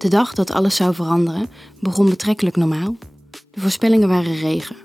De dag dat alles zou veranderen begon betrekkelijk normaal. De voorspellingen waren regen.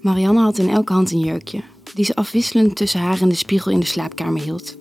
Marianne had in elke hand een jurkje, die ze afwisselend tussen haar en de spiegel in de slaapkamer hield.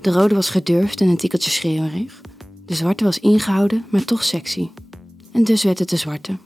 De rode was gedurfd en een tikkeltje schreeuwerig. De zwarte was ingehouden, maar toch sexy. En dus werd het de zwarte.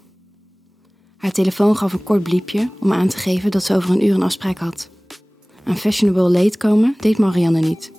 Haar telefoon gaf een kort bliepje om aan te geven dat ze over een uur een afspraak had. Aan fashionable late komen deed Marianne niet.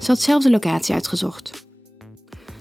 Ze had zelf de locatie uitgezocht.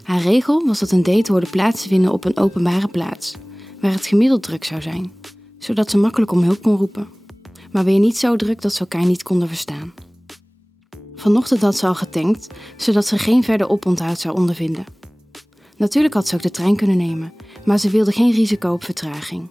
Haar regel was dat een date hoorde plaats te vinden op een openbare plaats, waar het gemiddeld druk zou zijn, zodat ze makkelijk om hulp kon roepen. Maar weer niet zo druk dat ze elkaar niet konden verstaan. Vanochtend had ze al getankt, zodat ze geen verder oponthoud zou ondervinden. Natuurlijk had ze ook de trein kunnen nemen, maar ze wilde geen risico op vertraging.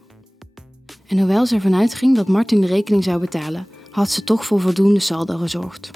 En hoewel ze ervan uitging dat Martin de rekening zou betalen, had ze toch voor voldoende saldo gezorgd.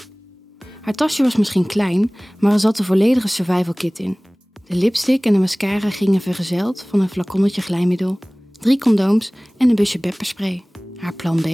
Haar tasje was misschien klein, maar er zat een volledige survival kit in. De lipstick en de mascara gingen vergezeld van een flaconnetje glijmiddel, drie condooms en een busje pepperspray, haar plan B.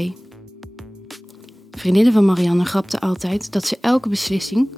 Vriendinnen van Marianne grapten altijd dat ze elke beslissing,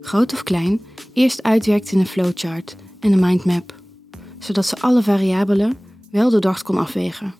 groot of klein, eerst uitwerkte in een flowchart en een mindmap, zodat ze alle variabelen wel doordacht kon afwegen.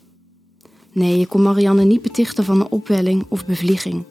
Nee, je kon Marianne niet betichten van een opwelling of bevlieging.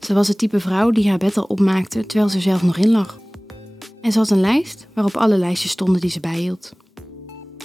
Ze was het type vrouw die haar bed al opmaakte terwijl ze zelf nog in lag. En ze had een lijst waarop alle lijstjes stonden die ze bijhield.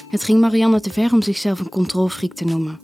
Het ging Marianne te ver om zichzelf een controlfreak te noemen.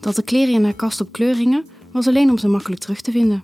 Dat de kleren in haar kast op kleur hingen, was alleen om ze makkelijk terug te vinden.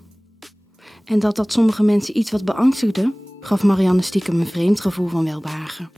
En dat dat sommige mensen iets wat beangstigde, gaf Marianne stiekem een vreemd gevoel van welbehagen.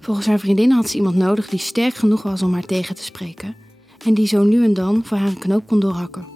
Volgens haar vriendin had ze iemand nodig die sterk genoeg was om haar tegen te spreken en die zo nu en dan voor haar een knoop kon doorhakken.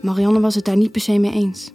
Marianne was het daar niet per se mee eens.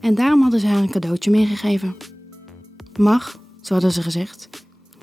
En daarom hadden ze haar een cadeautje meegegeven. Mag, zo hadden ze gezegd.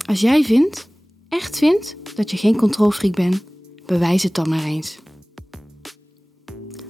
Als jij vindt, echt vindt, dat je geen controlfreak bent, bewijs het dan maar eens.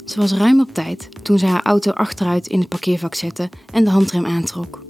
Ze was ruim op tijd toen ze haar auto achteruit in het parkeervak zette en de handrem aantrok.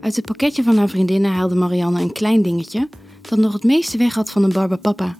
Uit het pakketje van haar vriendinnen haalde Marianne een klein dingetje dat nog het meeste weg had van een Barbapapa.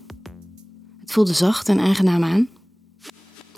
Het voelde zacht en aangenaam aan.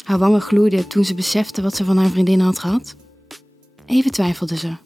Haar wangen gloeiden toen ze besefte wat ze van haar vriendin had gehad. Even twijfelde ze.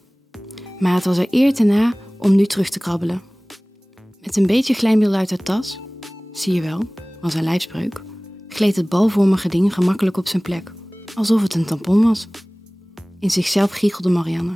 Maar het was er eer te na om nu terug te krabbelen. Met een beetje glijmiddel uit haar tas, zie je wel, was haar lijfspreuk, gleed het balvormige ding gemakkelijk op zijn plek, alsof het een tampon was. In zichzelf giechelde Marianne.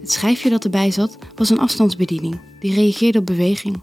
Het schijfje dat erbij zat was een afstandsbediening, die reageerde op beweging.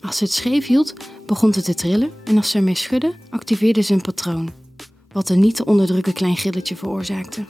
Als ze het scheef hield, begon het te trillen en als ze ermee schudde, activeerde ze een patroon, wat een niet te onderdrukken klein gilletje veroorzaakte.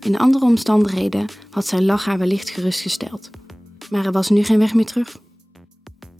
In andere omstandigheden had zijn lach haar wellicht gerustgesteld, maar er was nu geen weg meer terug.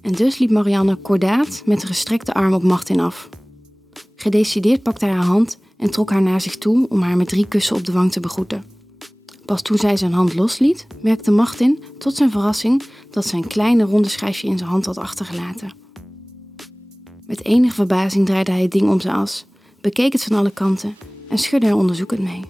En dus liep Marianne kordaat met een gestrekte arm op Martin af. Gedecideerd pakte hij haar hand en trok haar naar zich toe om haar met drie kussen op de wang te begroeten. Pas toen zij zijn hand losliet, merkte Martin tot zijn verrassing dat zijn kleine ronde schijfje in zijn hand had achtergelaten. Met enige verbazing draaide hij het ding om zijn as, bekeek het van alle kanten en schudde er onderzoekend mee.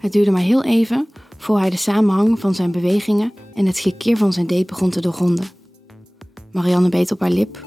Het duurde maar heel even voor hij de samenhang van zijn bewegingen en het gekeer van zijn date begon te doorgronden. Marianne beet op haar lip.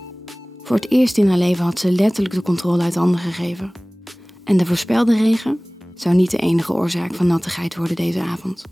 Voor het eerst in haar leven had ze letterlijk de controle uit handen gegeven. En de voorspelde regen zou niet de enige oorzaak van nattigheid worden deze avond.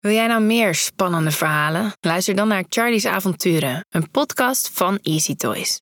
Wil jij nou meer spannende verhalen? Luister dan naar Charlie's Avonturen, een podcast van Easy Toys.